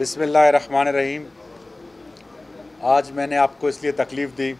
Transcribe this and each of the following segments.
बिसमीम आज मैंने आपको इसलिए तकलीफ़ दी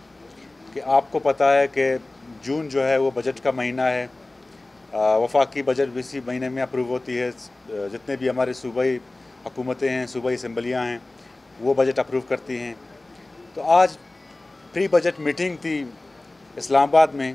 कि आपको पता है कि जून जो है वो बजट का महीना है। वफाकी बजट भी इसी महीने में अप्रूव होती है। जितने भी हमारे सूबाई हुकूमतें हैं, सूबाई असम्बलियाँ हैं, वो बजट अप्रूव करती हैं। तो आज प्री बजट मीटिंग थी इस्लामाबाद में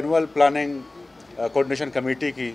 एनुअल प्लानिंग कोऑर्डिनेशन कमेटी की।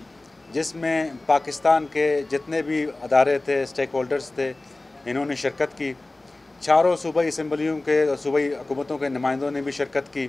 जिसमें पाकिस्तान के जितने भी अदारे थे स्टेक होल्डर्स थे, इन्होंने शिरकत की। चारों सूबाई असम्बलियों के और सूबाई हुकूमतों के नुमाइंदों ने भी शिरकत की।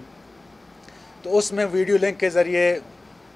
तो उसमें वीडियो लिंक के ज़रिए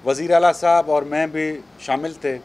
वज़ी अला साहब और मैं भी शामिल थे।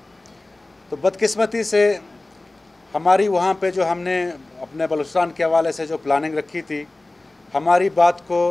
तो बदकिस्मती से हमारी वहाँ पे जो हमने अपने बलूचिस्तान के हवाले से जो प्लानिंग रखी थी, हमारी बात को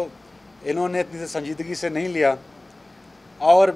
इन्होंने इतनी संजीदगी से नहीं लिया। और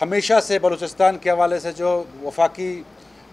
हमेशा से बलूचिस्तान के हवाले से जो वफाकी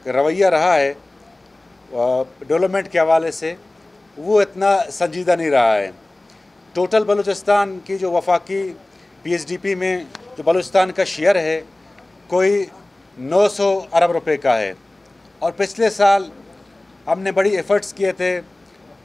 रवैया रहा है डेवलपमेंट के हवाले से, वो इतना संजीदा नहीं रहा है। टोटल बलूचिस्तान की जो वफाकी पीएचडीपी में जो बलूचिस्तान का शेयर है, कोई 900 अरब रुपए का है। और पिछले साल हमने बड़ी एफ़र्ट्स किए थे।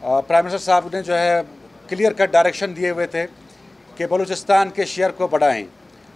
प्राइम मिनिस्टर साहब ने जो है क्लियर कट डायरेक्शन दिए हुए थे कि बलूचिस्तान के शेयर को बढ़ाएँ।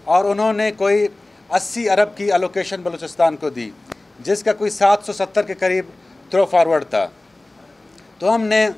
और उन्होंने कोई 80 अरब की अलोकेशन बलूचिस्तान को दी, जिसका कोई 770 के करीब थ्रो फारवर्ड था। तो हमने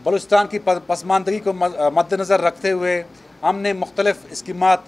बलूचिस्तान की पसमानदगी को मद्दनज़र रखते हुए हमने मुख्तलिफ़ स्कीमत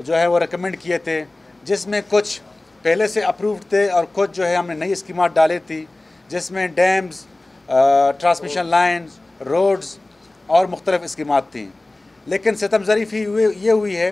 जो है वो रिकमेंड किए थे, जिसमें कुछ पहले से अप्रूव्ड थे और कुछ जो है हमने नई स्कीमत डाली थी, जिसमें डैम्स ट्रांसमिशन लाइन रोड्स और मुख्तलिफ़ स्कीमत थी। लेकिन सितम ज़रीफ़ी ये हुई है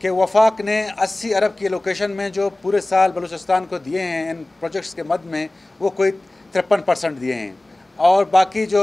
कि वफाक ने 80 अरब की लोकेशन में जो पूरे साल बलूचिस्तान को दिए हैं, इन प्रोजेक्ट्स के मद में, वो कोई तिरपन परसेंट दिए हैं। और बाकी जो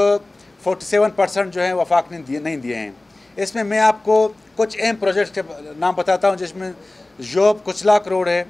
47 परसेंट जो हैं, वफाक ने दिए, नहीं दिए हैं। इसमें मैं आपको कुछ अहम प्रोजेक्ट्स के नाम बताता हूँ, जिसमें जोब कुचलाक रोड है,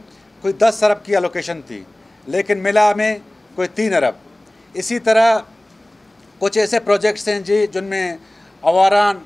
कोई 10 अरब की अलोकेशन थी, लेकिन मिला में कोई तीन अरब। इसी तरह कुछ ऐसे प्रोजेक्ट्स हैं जी, जिनमें अवारान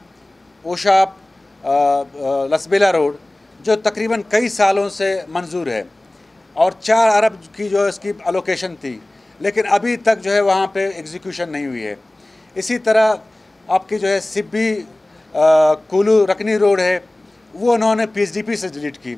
ओशाप लसबेला रोड जो तकरीबन कई सालों से मंजूर है। और चार अरब की जो इसकी अलोकेशन थी, लेकिन अभी तक जो है वहाँ पे एग्जीक्यूशन नहीं हुई है। इसी तरह आपकी जो है सिब्बी कुलू, रकनी रोड है, वो उन्होंने पी से डिलीट की।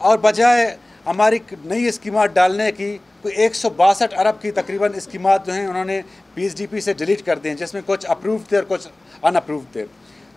और बजाय हमारी नई स्कीमात डालने की कोई एक सौ बासठ अरब की तकरीबन स्कीमात जो हैं उन्होंने पी से डिलीट कर दी जिसमें कुछ अप्रूव थे और कुछ अनअप्रूव थे।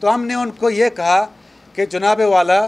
तो हमने उनको ये कहा कि जनाब वाला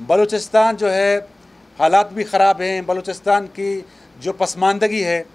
बलूचिस्तान जो है, हालात भी ख़राब हैं। बलूचिस्तान की जो पसमानदगी है,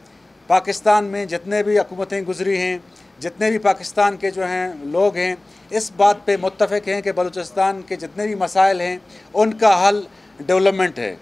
पाकिस्तान में जितने भी हुकूमतें गुजरी हैं, जितने भी पाकिस्तान के जो हैं लोग हैं, इस बात पे मुतफ़ हैं कि बलूचिस्तान के जितने भी मसाइल हैं, उनका हल डेवलपमेंट है।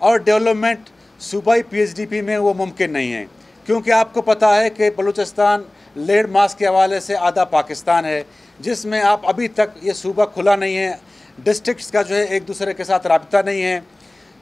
और डेवलपमेंट सूबाई पीएचडीपी में वो मुमकिन नहीं है। क्योंकि आपको पता है कि बलूचिस्तान लेड मास के हवाले से आधा पाकिस्तान है, जिसमें आप अभी तक ये सूबा खुला नहीं है। डिस्ट्रिक्ट्स का जो है एक दूसरे के साथ रबता नहीं है।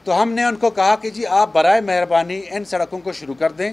तो हमने उनको कहा कि जी, आप बर मेहरबानी इन सड़कों को शुरू कर दें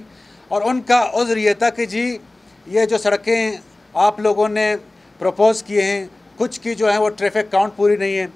और उनका उज़्र ये था कि जी, ये जो सड़कें आप लोगों ने प्रपोज़ किए हैं, कुछ की जो है वो ट्रैफ़िक काउंट पूरी नहीं है।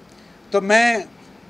तो मैं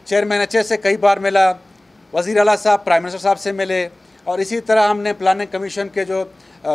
चेयरमैन एच से कई बार मिला वज़ी अला साहब प्राइम मिनिस्टर साहब से मिले और इसी तरह हमने प्लानिंग कमीशन के जो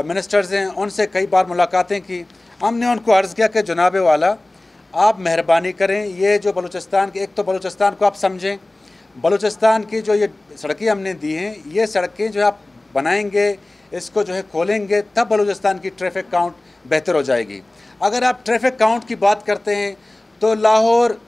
मिनिस्टर्स हैं, उनसे कई बार मुलाकातें की। हमने उनको अर्ज़ किया कि जनाब वाला आप मेहरबानी करें। ये जो बलूचिस्तान के एक तो बलूचिस्तान को आप समझें। बलूचिस्तान की जो ये सड़कें हमने दी हैं, ये सड़कें जो आप बनाएँगे, इसको जो है खोलेंगे, तब बलूचिस्तान की ट्रैफ़िक काउंट बेहतर हो जाएगी। अगर आप ट्रैफ़िक काउंट की बात करते हैं तो लाहौर,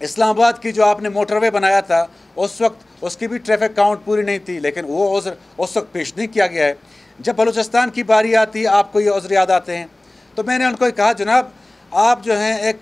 इस्लामाबाद की जो आपने मोटरवे बनाया था, उस वक्त उसकी भी ट्रैफ़िक काउंट पूरी नहीं थी, लेकिन वो उज़र उस वक्त पेश नहीं किया गया है। जब बलूचिस्तान की बारी आती है आपको ये उज़र याद आते हैं। तो मैंने उनको कहा, जनाब आप जो हैं एक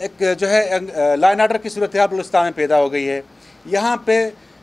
एक जो है लाइन आर्डर की सूरत बलुस्तान में पैदा हो गई है। यहाँ पे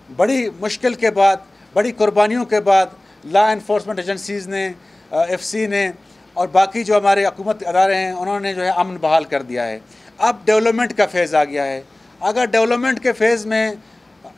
बड़ी मुश्किल के बाद, बड़ी कुर्बानियों के बाद लॉ इन्फोर्समेंट एजेंसीज़ ने एफ़ सी ने और बाकी जो हमारे हुकूमत अदारे हैं, उन्होंने जो है अमन बहाल कर दिया है। अब डेवलपमेंट का फ़ेज़ आ गया है। अगर डेवलपमेंट के फ़ेज़ में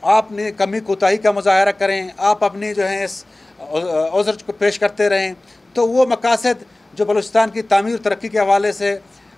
आपने कमी कोताही का मुजाहरा करें, आप अपनी जो है इस उज़र को पेश करते रहें तो वो मकासद जो बलूचिस्तान की तमीर तरक्की के हवाले से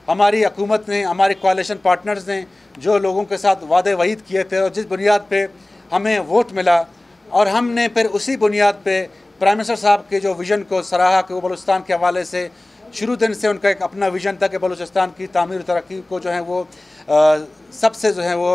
हमारी हकूमत ने, हमारे कोलेशन पार्टनर्स ने जो लोगों के साथ वादे वहीद किए थे और जिस बुनियाद पे हमें वोट मिला और हमने फिर उसी बुनियाद पे प्राइम मिनिस्टर साहब के जो विज़न को सराहा कि वो बलूचिस्तान के हवाले से शुरू दिन से उनका एक अपना विज़न था कि बलूचिस्तान की तमीर तरक्की को जो है वो सबसे जो है वो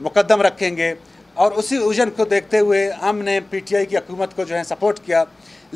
मुकदम रखेंगे। और उसी विज़न को देखते हुए हमने पीटीआई की हकूमत को जो है सपोर्ट किया।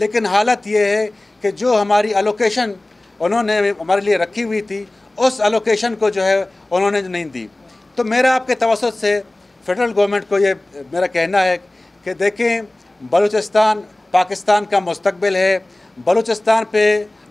लेकिन हालत ये है कि जो हमारी अलोकेशन उन्होंने हमारे लिए रखी हुई थी, उस अलोकेशन को जो है उन्होंने नहीं दी। तो मेरा आपके तवसत से फेडरल गवर्नमेंट को ये मेरा कहना है कि देखें, बलूचिस्तान, पाकिस्तान का मुस्तबिल है। बलूचिस्तान पे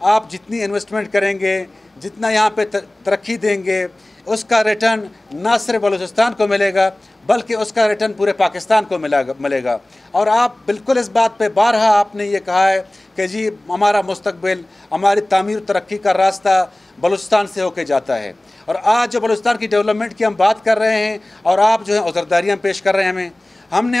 आप जितनी इन्वेस्टमेंट करेंगे, जितना यहाँ पे तरक्की देंगे, उसका रिटर्न ना सिर्फ़ बलूचिस्तान को मिलेगा बल्कि उसका रिटर्न पूरे पाकिस्तान को मिला, मिलेगा। और आप बिल्कुल इस बात पे बारहा आपने ये कहा है कि जी, हमारा मुस्तबिल हमारी तमीर तरक्की का रास्ता बलूचिस्तान से होके जाता है। और आज जो बलूचिस्तान की डेवलपमेंट की हम बात कर रहे हैं और आप जो है उजरदारियाँ पेश कर रहे हैं हमें, हमने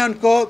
उनको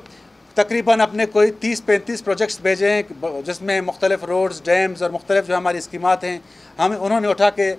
तकरीबन अपने कोई तीस, पैंतीस प्रोजेक्ट्स भेजे हैं जिसमें मुख्तलिफ़ रोड्स, डैम्स और मुख्तलिफ़ जो हमारी स्कीमत हैं, हम उन्होंने उठा के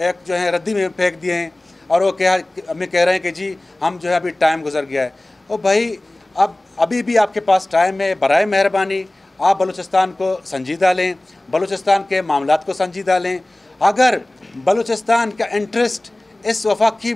एक जो है रद्दी में फेंक दिए हैं। और वो कह हमें कह रहे हैं कि जी, हम जो है अभी टाइम गुजर गया है। ओ भाई, अब, अभी भी आपके पास टाइम है बर मेहरबानी, आप बलूचिस्तान को संजीदा लें, बलूचिस्तान के मामला को संजीदा लें। अगर बलूचिस्तान का इंटरेस्ट इस वफाकी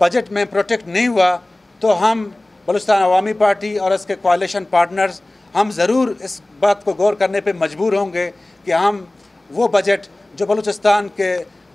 बजट में प्रोटेक्ट नहीं हुआ तो हम बलूचिस्तान अवामी पार्टी और इसके कोalition पार्टनर्स हम ज़रूर इस बात को गौर करने पे मजबूर होंगे कि हम वो बजट जो बलूचिस्तान के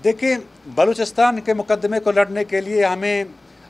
देखिए, बलूचिस्तान के मुकदमे को लड़ने के लिए हमें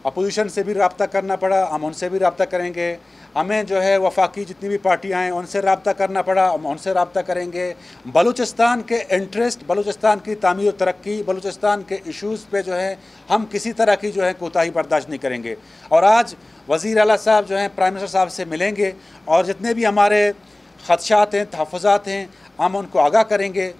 अपोजिशन से भी रबता करना पड़ा, हम उनसे भी रबता करेंगे। हमें जो है वफाकी जितनी भी पार्टियाँ हैं उनसे रबता करना पड़ा, हम उनसे रबता करेंगे। बलूचिस्तान के इंटरेस्ट बलूचिस्तान की तमीर तरक्की, बलूचिस्तान के इशूज़ पे जो है हम किसी तरह की जो है कोताही बर्दाश्त नहीं करेंगे। और आज वज़ी अला साहब जो हैं प्राइम मिनिस्टर साहब से मिलेंगे और जितने भी हमारे खदशात हैं तहफ़ात हैं, हम उनको आगाह करेंगे।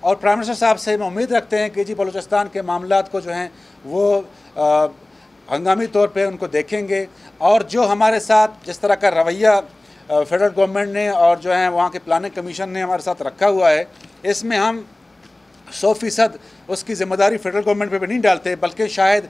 और प्राइम मिनिस्टर साहब से हम उम्मीद रखते हैं कि जी बलूचिस्तान के मामला को जो हैं, वो हंगामी तौर पे उनको देखेंगे। और जो हमारे साथ जिस तरह का रवैया फेडरल गवर्नमेंट ने और जो है, वहाँ के प्लानिंग कमीशन ने हमारे साथ रखा हुआ है, इसमें हम सौ फ़ीसद उसकी ज़िम्मेदारी फेडरल गवर्नमेंट पे भी नहीं डालते, बल्कि शायद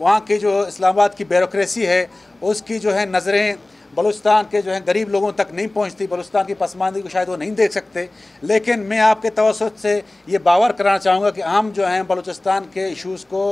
वहाँ की जो इस्लामाबाद की ब्यूरोक्रेसी है, उसकी जो है नज़रें बलूचिस्तान के जो है गरीब लोगों तक नहीं पहुँचती बलूचिस्तान की पसमानदगी को शायद वो नहीं देख सकते। लेकिन मैं आपके तवसत से ये बावर कराना चाहूँगा कि हम जो हैं बलूचिस्तान के इशूज़ को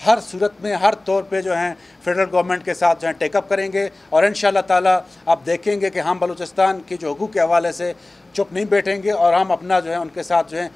हर सूरत में हर तौर पर जो हैं फेडरल गवर्नमेंट के साथ जो है टेकअप करेंगे और इन ताला आप देखेंगे कि हम बलूचिस्तान के जो हकूक़ के हवाले से चुप नहीं बैठेंगे और हम अपना जो है उनके साथ जो है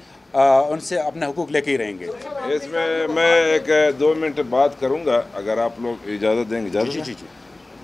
उनसे अपने हकूक़ लेके ही रहेंगे। इसमें मैं एक दो मिनट बात करूँगा अगर आप लोग इजाज़त देंगे। इजाज़त जी जी जी।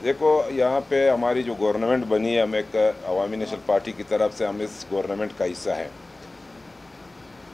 देखो, यहाँ पे हमारी जो गवर्नमेंट बनी है, हम एक अवामी नेशनल पार्टी की तरफ़ से हम इस गवर्नमेंट का हिस्सा है।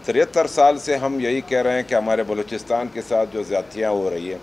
तिहत्तर साल से हम यही कह रहे हैं कि हमारे बलूचिस्तान के साथ जो ज़्यादतियाँ हो रही हैं,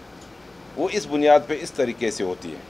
वो इस बुनियाद पे इस तरीके से होती है।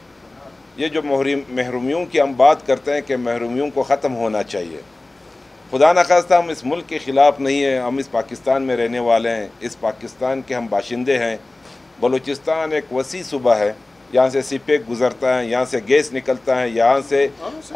ये जो महरूमियों की हम बात करते हैं कि महरूमियों को ख़त्म होना चाहिए। खुदा न खास्ता, हम इस मुल्क के ख़िलाफ़ नहीं हैं, हम इस पाकिस्तान में रहने वाले हैं, इस पाकिस्तान के हम बाशिंदे हैं। बलूचिस्तान एक वसी सूबा है यहाँ से सीपेक गुज़रता है, यहाँ से गैस निकलता है, यहाँ से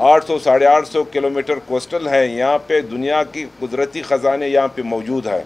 800 साढ़े आठ सौ किलोमीटर कोस्टल है, यहाँ पे दुनिया की कुदरती ख़जाने यहाँ पे मौजूद हैं।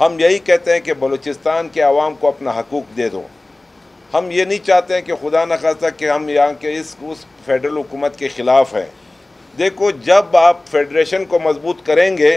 हम यही कहते हैं कि बलूचिस्तान के आवाम को अपना हकूक़ दे दो। हम ये नहीं चाहते हैं कि खुदा न खासा कि हम यहाँ के इस, उस फेडरल हुकूमत के ख़िलाफ़ हैं। देखो, जब आप फेडरेशन को मज़बूत करेंगे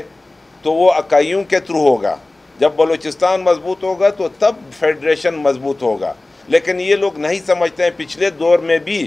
तो वो अकाइयों के थ्रू होगा। जब बलूचिस्तान मज़बूत होगा तो तब फेडरेशन मज़बूत होगा। लेकिन ये लोग नहीं समझते हैं। पिछले दौर में भी,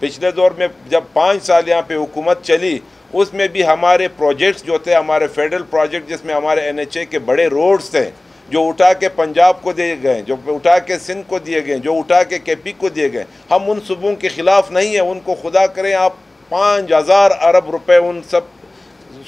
पिछले दौर में जब पाँच साल यहाँ पे हुकूमत चली, उसमें भी हमारे प्रोजेक्ट्स जो थे, हमारे फेडरल प्रोजेक्ट जिसमें हमारे एनएचए के बड़े रोड्स थे, जो उठा के पंजाब को दिए गए, जो उठा के सिंध को दिए गए, जो उठा के के को दिए गए, हम उन सूबों के ख़िलाफ़ नहीं हैं। उनको खुदा करें, आप पाँच हज़ार अरब रुपए उन सब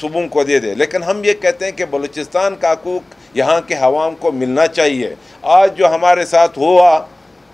सूबों को दे दें। लेकिन हम ये कहते हैं कि बलूचिस्तान का हकूक यहाँ के हवाम को मिलना चाहिए। आज जो हमारे साथ हुआ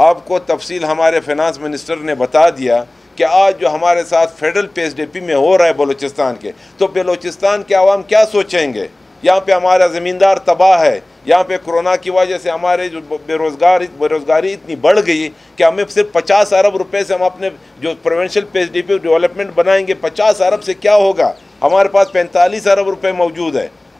आपको तफसील हमारे फिनांस मिनिस्टर ने बता दिया कि आज जो हमारे साथ फेडरल पी में हो रहा है बलूचिस्तान के तो बलूचिस्तान के आवाम क्या सोचेंगे? यहाँ पे हमारा ज़मींदार तबाह है, यहाँ पे कोरोना की वजह से हमारे जो बेरोज़गार, बेरोज़गारी इतनी बढ़ गई कि हमें सिर्फ़ पचास अरब रुपए से हम अपने जो प्रोवेंशल पी डेवलपमेंट बनाएँगे, पचास अरब से क्या होगा? हमारे पास पैंतालीस अरब रुपए मौजूद है।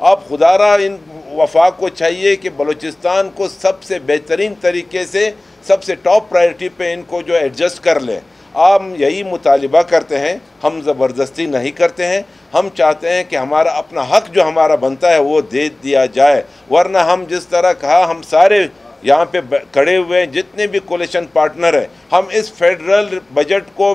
आप खुदारा इन वफाक को चाहिए कि बलूचिस्तान को सबसे बेहतरीन तरीके से सबसे टॉप प्रायोरिटी पे इनको जो एडजस्ट कर लें। हम यही मुतालबा करते हैं, हम ज़बरदस्ती नहीं करते हैं। हम चाहते हैं कि हमारा अपना हक जो हमारा बनता है, वो दे दिया जाए। वरना हम जिस तरह कहा, हम सारे यहाँ पे खड़े हुए हैं, जितने भी कोलेशन पार्टनर हैं, हम इस फेडरल बजट को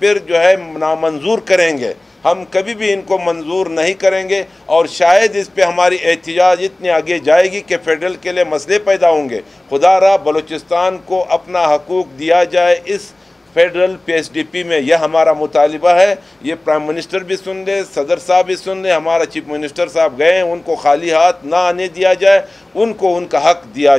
फिर जो है नामंजूर करेंगे। हम कभी भी इनको मंजूर नहीं करेंगे और शायद इस पर हमारी एहतजाज इतनी आगे जाएगी कि फेडरल के लिए मसले पैदा होंगे। खुदा रहा बलूचिस्तान को अपना हकूक़ दिया जाए, इस फेडरल पीएसडीपी में यह हमारा मुतालबा है। ये प्राइम मिनिस्टर भी सुन ले, सदर साहब भी सुन ले, हमारा चीफ मिनिस्टर साहब गए उनको खाली हाथ ना आने दिया जाए, उनको उनका हक दिया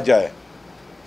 जाए।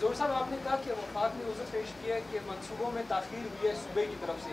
ज़ोर साहब, आपने कहा कि वफाक ने पेश किया कि मनसूबों में ताखीर हुई है सूबे की तरफ़ से।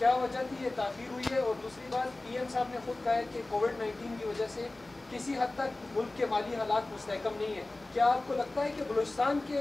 क्या वजह थी? ये ताखीर हुई है। और दूसरी बात, पीएम साहब ने खुद कहा है कि कोविड नाइन्टीन की वजह से किसी हद तक मुल्क के माली हालात मुस्तकम नहीं है। क्या आपको लगता है कि बलूचिस्तान के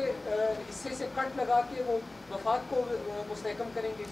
हिस्से से कट लगा के वो वफाक को मुस्तकम करेंगे?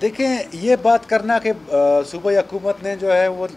देखें ये बात करना कि सूबाई हुकूमत ने जो है वो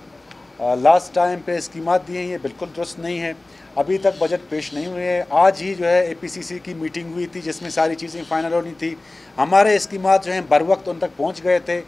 लास्ट टाइम पे स्कीमात दी हैं, ये बिल्कुल दुरुस्त नहीं है। अभी तक बजट पेश नहीं हुए हैं। आज ही जो है एपीसीसी की मीटिंग हुई थी, जिसमें सारी चीज़ें फाइनल होनी थी। हमारे स्कीमात जो हैं, बर वक्त उन तक पहुँच गए थे।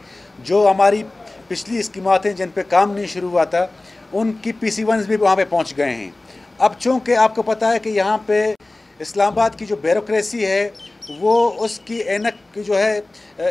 जो हमारी पिछली स्कीमात हैं जिन पर काम नहीं शुरू हुआ था, उनकी पी सी भी वहाँ पर पहुँच गए हैं। अब चूँकि आपको पता है कि यहाँ पर इस्लामाबाद की जो ब्यूरोसी है वो उसकी एनक की जो है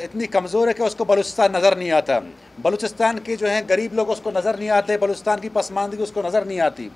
इतनी कमज़ोर है कि उसको बलूचिस्तान नज़र नहीं आता। बलूचिस्तान के जो हैं, गरीब लोग उसको नज़र नहीं आते, बलूचिस्तान की पसमानदगी उसको नज़र नहीं आती।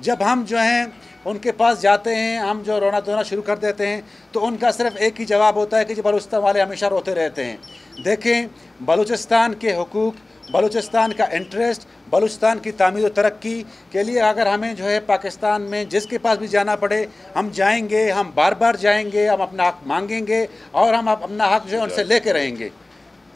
जब हम जो हैं, उनके पास जाते हैं, हम जो रोना धोना शुरू कर देते हैं तो उनका सिर्फ़ एक ही जवाब होता है कि जो बलूचिस्तान वाले हमेशा रोते रहते हैं। देखें, बलूचिस्तान के हकूक़, बलूचिस्तान का इंटरेस्ट बलूचिस्तान की तमीर तरक्की के लिए अगर हमें जो है पाकिस्तान में जिसके पास भी जाना पड़े, हम जाएँगे, हम बार बार जाएँगे, हम अपना हक मांगेंगे और हम अपना हक जो है उनसे लेके रहेंगे।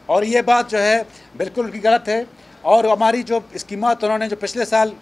और ये बात जो है बिल्कुल की गलत है। और हमारी जो स्कीमत उन्होंने जो पिछले साल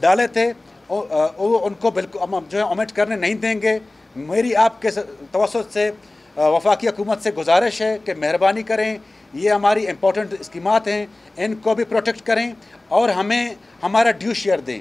डाले थे वो उनको बिल्कुल जो है ओमिट करने नहीं देंगे। मेरी आपके तवसत से वफाकी हुकूमत से गुजारिश है कि मेहरबानी करें। ये हमारी इम्पोर्टेंट स्कीमात हैं, इनको भी प्रोटेक्ट करें और हमें हमारा ड्यू शेयर दें।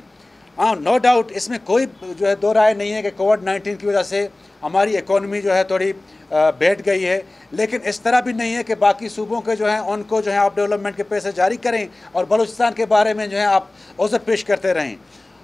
हाँ नो डाउट इसमें कोई जो है दो राय नहीं है कि कोविड नाइन्टीन की वजह से हमारी इकोनॉमी जो है थोड़ी बैठ गई है। लेकिन इस तरह भी नहीं है कि बाकी सूबों के जो हैं, उनको जो है आप डेवलपमेंट के पैसे जारी करें और बलूचिस्तान के बारे में जो है आप उज़र पेश करते रहें।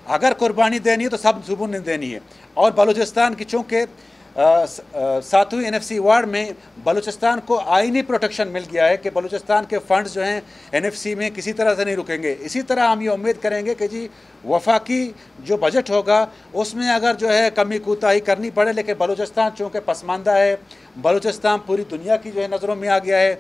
अगर कुर्बानी देनी है तो सब सूबों ने देनी है। और बलूचिस्तान की चूँकि सातवीं एन एफ़ सी वार्ड में बलूचिस्तान को आइनी प्रोटेक्शन मिल गया है कि बलूचिस्तान के फंड्स जो हैं एन एफ़ सी में किसी तरह से नहीं रुकेंगे। इसी तरह हम ये उम्मीद करेंगे कि जी, वफाकी जो बजट होगा, उसमें अगर जो है कमी कोताही करनी पड़े, लेकिन बलूचिस्तान चूँकि पसमानदा है, बलूचिस्तान पूरी दुनिया की जो है नज़रों में आ गया है।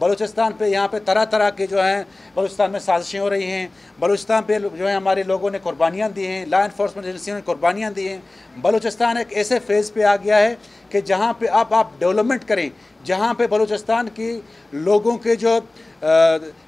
बलूचिस्तान पे यहाँ पे तरह तरह के जो हैं, बलूचिस्तान में साजिशें हो रही हैं। बलूचिस्तान पे जो है हमारे लोगों ने कुर्बानियाँ दी हैं लॉ इन्फोर्समेंट एजेंसियों ने कुर्बानियाँ दी हैं। बलूचिस्तान एक ऐसे फ़ेज़ पे आ गया है कि जहाँ पे आप आप डेवलपमेंट करें, जहाँ पे बलूचिस्तान की लोगों के जो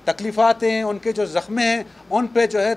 तकलीफें हैं, उनके जो ज़ख्मे हैं, उन पे जो है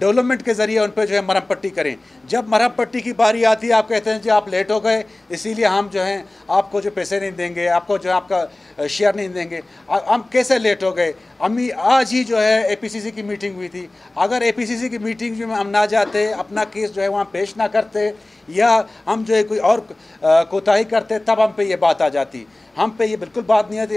डेवलपमेंट के ज़रिए उन पर जो है मरम पट्टी करें। जब मरम पट्टी की बारी आती है, आप कहते हैं जी आप लेट हो गए, इसीलिए हम जो हैं, आपको जो पैसे नहीं देंगे, आपको जो आपका शेयर नहीं देंगे। हम कैसे लेट हो गए? अम्मी, आज ही जो है एपीसीसी की मीटिंग हुई थी। अगर एपीसीसी की मीटिंग में हम ना जाते, अपना केस जो है वहाँ पेश ना करते, या हम जो है कोई और कोताही करते, तब हम पे ये बात आ जाती। हम पे ये बिल्कुल बात नहीं आती।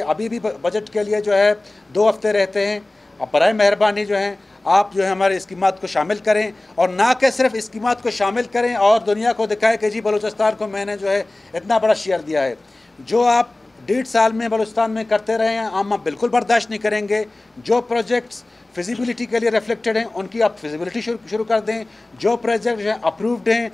अभी भी बजट के लिए जो है दो हफ़्ते रहते हैं। अब बर मेहरबानी जो है आप जो है हमारे स्कीमत को शामिल करें और ना कि सिर्फ़ स्कीमत को शामिल करें और दुनिया को दिखाएँ कि जी बलूचिस्तान को मैंने जो है इतना बड़ा शेयर दिया है। जो आप डेढ़ साल में बलूचिस्तान में करते रहे हैं, हम आप बिल्कुल बर्दाश्त नहीं करेंगे। जो प्रोजेक्ट्स फिजिबिलिटी के लिए रिफ्लेक्टेड हैं, उनकी आप फिजिबिलिटी शुरू कर दें। जो प्रोजेक्ट है अप्रूव्ड हैं,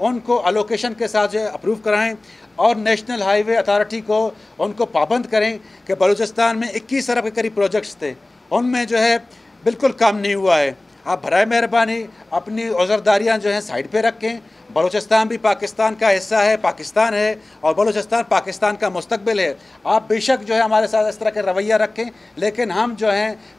उनको अलोकेशन के साथ जो है अप्रूव कराएँ और नेशनल हाईवे अथॉरिटी को, उनको पाबंद करें कि बलूचिस्तान में 21 अरब के करीब प्रोजेक्ट्स थे। उनमें जो है बिल्कुल काम नहीं हुआ है। आप बर मेहरबानी, अपनी औज़रदारियाँ जो हैं साइड पे रखें। बलूचिस्तान भी पाकिस्तान का हिस्सा है, पाकिस्तान है, और बलूचिस्तान पाकिस्तान का मुस्तबिल है। आप बेशक जो है हमारे साथ इस तरह का रवैया रखें, लेकिन हम जो हैं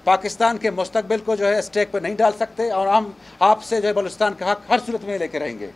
पाकिस्तान के मुस्तबिल को जो है स्टेक पर नहीं डाल सकते, और हम आपसे जो है बलूचिस्तान का हक हर सूरत में लेके रहेंगे।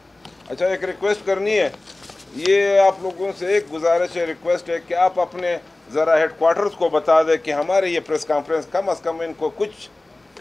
अच्छा एक रिक्वेस्ट करनी है। ये आप लोगों से एक गुजारिश है, रिक्वेस्ट है कि आप अपने ज़रा हेड क्वार्टर्स को बता दें कि हमारे ये प्रेस कॉन्फ्रेंस कम अज़ कम इनको कुछ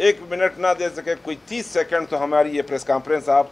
एक मिनट ना दे सके कोई तीस सेकंड तो हमारी ये प्रेस कॉन्फ्रेंस आप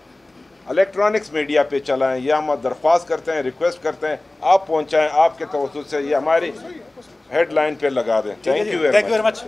इलेक्ट्रॉनिक्स मीडिया पे चलाएँ यह हम दरख्वास्त करते हैं रिक्वेस्ट करते हैं आप पहुंचाएँ आपके तवसत से ये हमारी हेडलाइन पे लगा दें। Thank you thank you very much